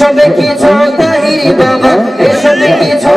এসবে কিছু তাহিরি বাবা এসবে কিছু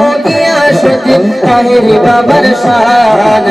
আসতে তাহিরি বাবার শান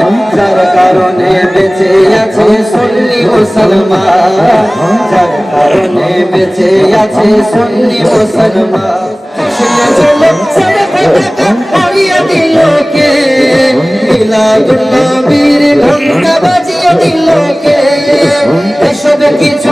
কিছু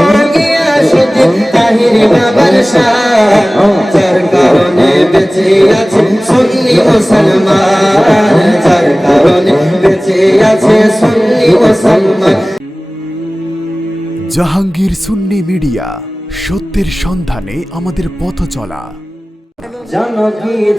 জাহাঙ্গীর সুন্নি মিডিয়া সত্যের সন্ধানে আমাদের পথ চলা।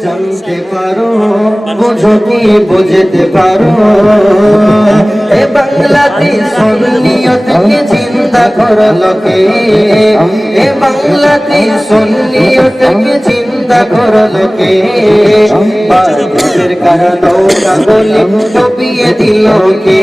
জানতে পারো বুঝতে পারো বাংলাতে সন্নিয়তকে চিন্তা করো এ বাংলাতে সন্নিয়তকে চিন্তা করো লোকে। বাতিলের কারণ নৌকা বলে ডুবিয়ে দিল কে।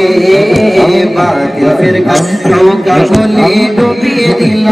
বাতিলের কারণ ডুবিয়ে দিল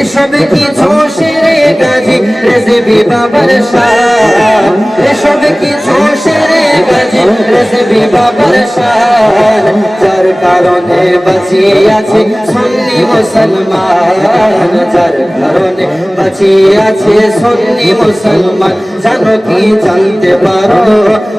এসব কিছু সেরে গাজি রেসিপি বাবার শান এসব কিছু রেসিপি বাবার শান যার কারণে বাঁচিয়ে আছে সুন্নি মুসলমান, যার কারণে বাঁচিয়ে আছে সুন্নি মুসলমান। জানো কি জানতে পারো,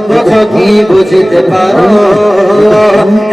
বুঝো কি বুঝতে পারো?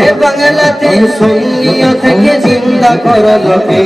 এ বাংলাতে সুন্নিয় থেকে চিন্তা করো লোকে।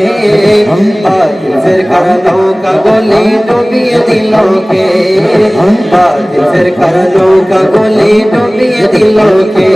কারণ নৌকা বলে ডুবিয়ে দিল কে বাতিলের কারণ নৌকা বলে ডুবিয়ে দিল কে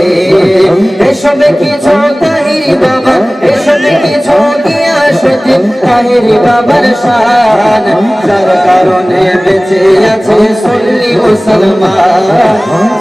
এসব কিছু তাহিরি বাবা এসব কিছু কি আসতে তাহিরি বাবার শান। যার কারণে বেঁচে আছে সুন্নি মুসলমান।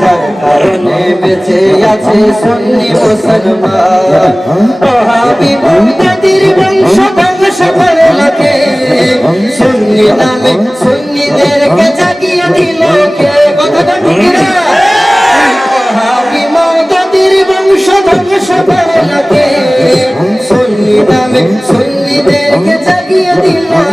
যার কারণে বেঁচে আছে সুন্নি মুসলমান। ও হাবিব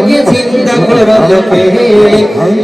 সুন্নিয় চিন্তা করো লোকে।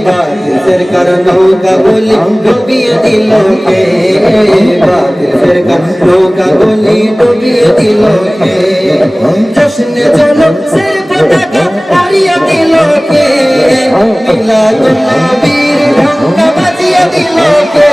বাতিলের কারণ নৌকা বলি ডুবিয়ে দিল কে? কারণ নৌকা বলি ডুবিয়ে দিল কে? জশ্নে চলো সে পতাকা হারিয়ে দিল কে? নবীর ঘণ্টা বাজিয়ে দিল কে?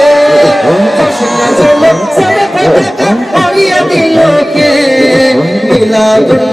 জশ্নে চলো সে পতাকা হারিয়ে দিল কে?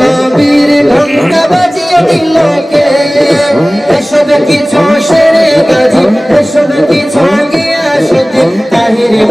নবীর ঘণ্টা বাজিয়ে দিল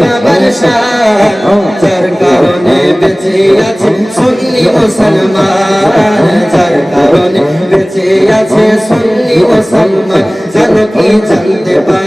বাবার শান যার কারণে বেঁচে আছে সুন্নি মুসলমান যার কারণে বেঁচে জানতে পারো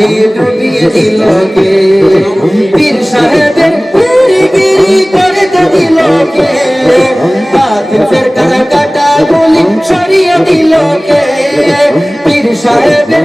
বলি ডুবিয়ে দিল কে? পীর সাহেবের গিরি করে দিল কে? বাতিলের কারণ কাটা বলি সরিয়ে দিল কে? পীর সাহেবের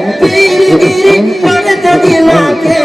গিরি করে দিল কে?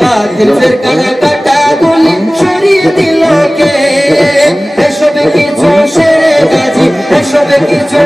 বাতিলের কারণ কাটা বলি সরিয়ে দিল এসব কিছু সেরে গাজি, এসব কিছু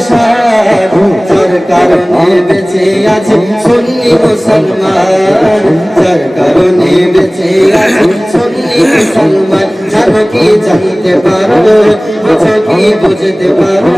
শান যার কারণে বেঁচে আছে সুন্নি মুসলমান। যার কারণে বেঁচে আছে সুন্নি কি জানতে পারো বুঝো কি বুঝতে পারো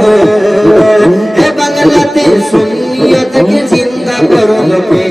এ বাংলাতে সুন্নিয়তকে চিন্তা করো লোকে।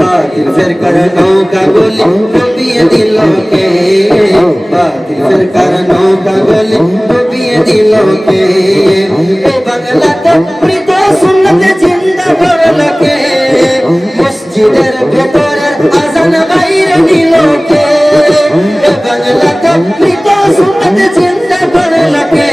বাতিল ফেরকার নৌকা বলে ডুবিয়ে দিল কে বাতিল ফেরকার নৌকা বলে ডুবিয়ে দিল কে এ বাংলাতে মৃত সুন্নতে জিন্দা করো লোকে। মসজিদের ভেতরের আজান বাইরে নিল কে এ বাংলাতে মৃত সুন্নত চিন্তা করল কে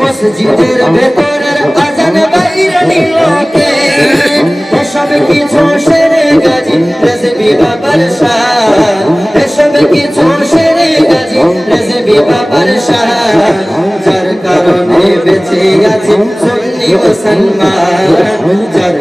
মসজিদের ভেতরের বাবার শান এসব কিছু সেরে গাজি রেজবি বাবার শান যার কারণে বেঁচে আছে সুন্নি মুসলমান যার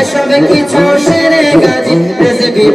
এসব কিছু সেরে গাজি রেসিপি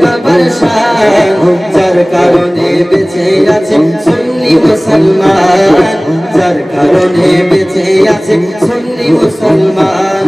আছে সুন্নি মুসলমান যার কারণে বেঁচে আছে সুন্নি মুসলমান।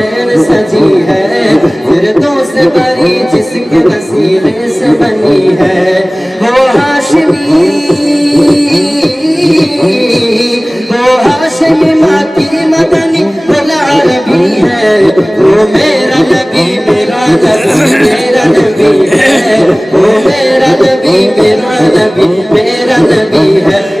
میرا نبی میرا نبی میرا نبی ہے۔ وہ میرا نبی میرا نبی میرا نبی ہے۔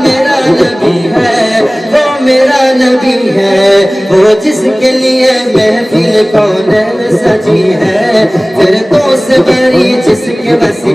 میرا نبی ہے۔ وہ میرا نبی ہے۔ وہ جس کے لیے محفل کونے سجی ہے۔ پھر تو سے بری جس کے بسی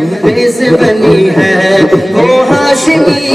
بنی ہے۔ وہ ہاشمی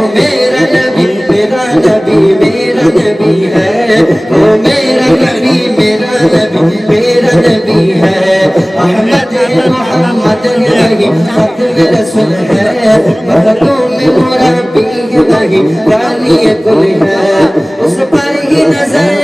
میرا نبی میرا نبی میرا نبی ہے۔ وہ میرا نبی میرا نبی میرا نبی ہے۔ احمد محمد نہیں خط رسول ہے۔ بھرتوں میں مربی نہیں، رانی کل ہے۔ اس پر ہی نظر،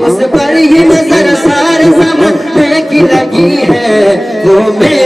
اس پر ہی نظر سارے زمان کی لگی ہے۔ وہ میرا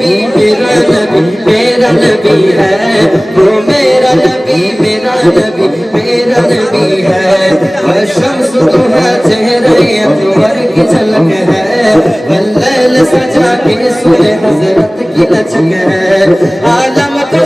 نبی میرا نبی میرا نبی ہے وہ میرا نبی میرا نبی میرا نبی ہے میں شمس تو ہے چہرے انور کی جھلک ہے میں سجا کے سوئے حضرت کی لچک ہے عالم کا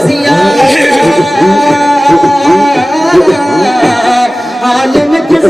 عالم کا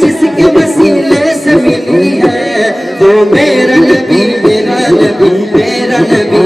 جس کے وسیلے سے ملی ہے وہ میرا نبی میرا نبی میرا نبی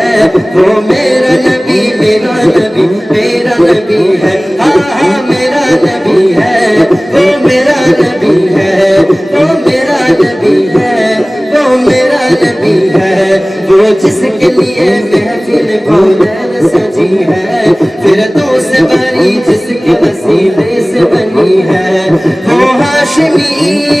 وہ میرا نبی میرا نبی میرا نبی ہے۔ ہاں میرا نبی ہے۔ وہ میرا نبی ہے۔ وہ میرا نبی ہے۔ وہ میرا نبی ہے۔ وہ جس کے لیے محفل بھولن سجی ہے۔ پھر تو سے بری جس کے وسیلے سے بنی ہے۔ وہ ہاشمی۔